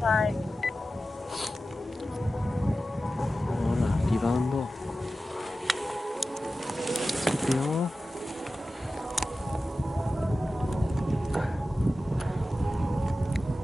さい。ほらリバウンド。つけてよ。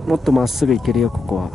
もっとまっすぐ行けるよここは。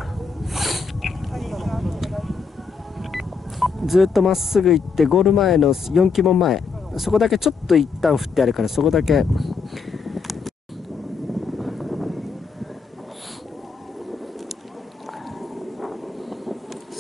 ずっとまっすぐ行ってゴール前の4旗門前。そこだけちょっと一旦振ってあるからそこだけ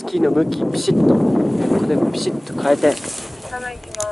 スキーの向きピシッとここでピシッと変えて7行きま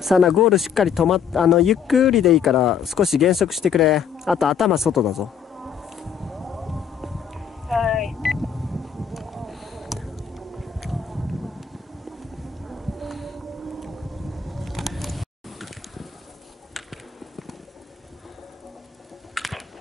す。さあなゴールしっかり止まっあのゆっくりでいいから少し減速してくれあと頭外だぞはい。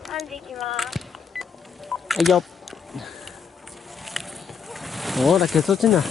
3時行きます。はいよほらケツ落ちな。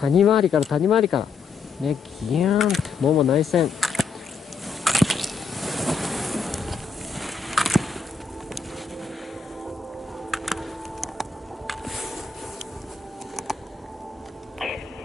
谷回りから谷回りから。ねギューンって。もも内旋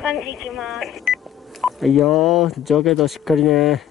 3時行きます。はいよー上下動しっかりね。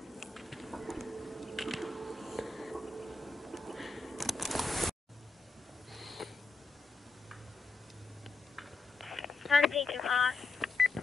3時行きます。は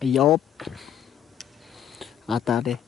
いよ当たれ。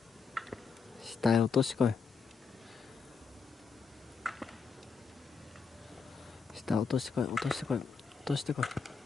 下へ落としてこい。下落としてこい。落としてこい。落としてこい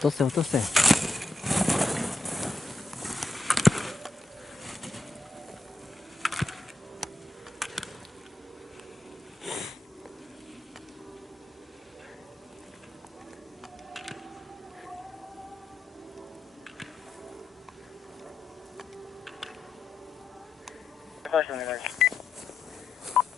落とせ落とせ。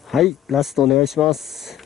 はいラストお願いします